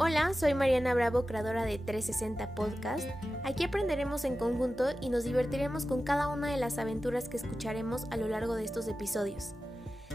Hola, soy Mariana Bravo, creadora de 360 Podcast. Aquí aprenderemos en conjunto y nos divertiremos con cada una de las aventuras que escucharemos a lo largo de estos episodios.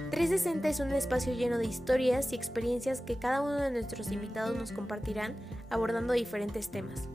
360 es un espacio lleno de historias y experiencias que cada uno de nuestros invitados nos compartirán abordando diferentes temas.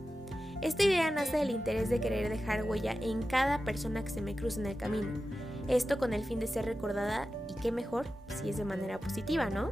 Esta idea nace del interés de querer dejar huella en cada persona que se me cruce en el camino. Esto con el fin de ser recordada y qué mejor si es de manera positiva, ¿no?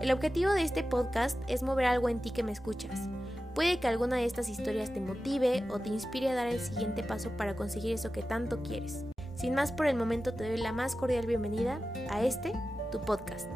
El objetivo de este podcast es mover algo en ti que me escuchas. Puede que alguna de estas historias te motive o te inspire a dar el siguiente paso para conseguir eso que tanto quieres. Sin más por el momento te doy la más cordial bienvenida a este, tu podcast.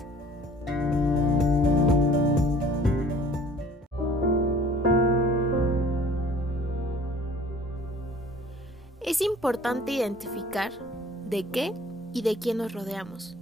Es importante identificar de qué y de quién nos rodeamos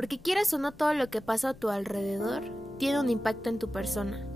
porque quieras o no todo lo que pasa a tu alrededor tiene un impacto en tu persona.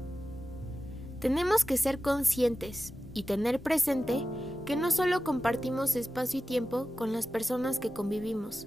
Tenemos que ser conscientes y tener presente que no solo compartimos espacio y tiempo con las personas que convivimos,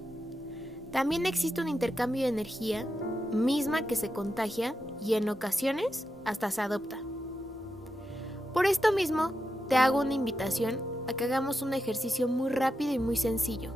también existe un intercambio de energía misma que se contagia y en ocasiones hasta se adopta. Por esto mismo, te hago una invitación a que hagamos un ejercicio muy rápido y muy sencillo.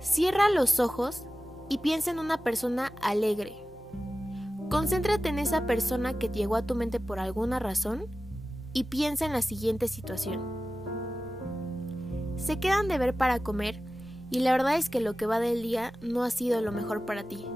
Cierra los ojos y piensa en una persona alegre. Concéntrate en esa persona que llegó a tu mente por alguna razón y piensa en la siguiente situación. Se quedan de ver para comer y la verdad es que lo que va del día no ha sido lo mejor para ti.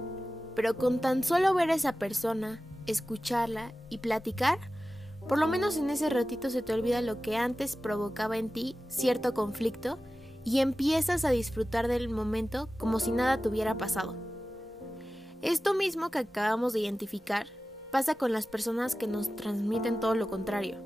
Pero con tan solo ver a esa persona, escucharla y platicar, por lo menos en ese ratito se te olvida lo que antes provocaba en ti cierto conflicto y empiezas a disfrutar del momento como si nada te hubiera pasado. Esto mismo que acabamos de identificar pasa con las personas que nos transmiten todo lo contrario,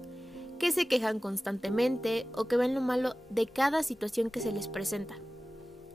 que se quejan constantemente o que ven lo malo de cada situación que se les presenta.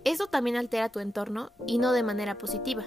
Eso también altera tu entorno y no de manera positiva.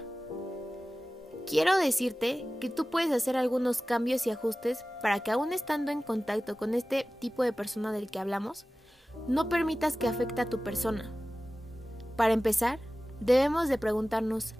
Quiero decirte que tú puedes hacer algunos cambios y ajustes para que aún estando en contacto con este tipo de persona del que hablamos, no permitas que afecte a tu persona. Para empezar, debemos de preguntarnos,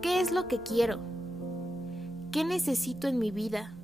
¿qué es lo que quiero? ¿Qué necesito en mi vida?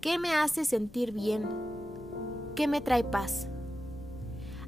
¿Qué me hace sentir bien? ¿Qué me trae paz?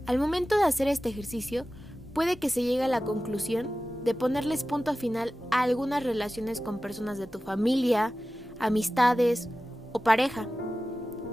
Al momento de hacer este ejercicio, puede que se llegue a la conclusión de ponerles punto final a algunas relaciones con personas de tu familia, amistades o pareja.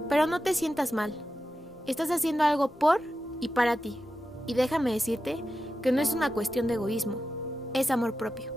Pero no te sientas mal. Estás haciendo algo por y para ti. Y déjame decirte que no es una cuestión de egoísmo, es amor propio.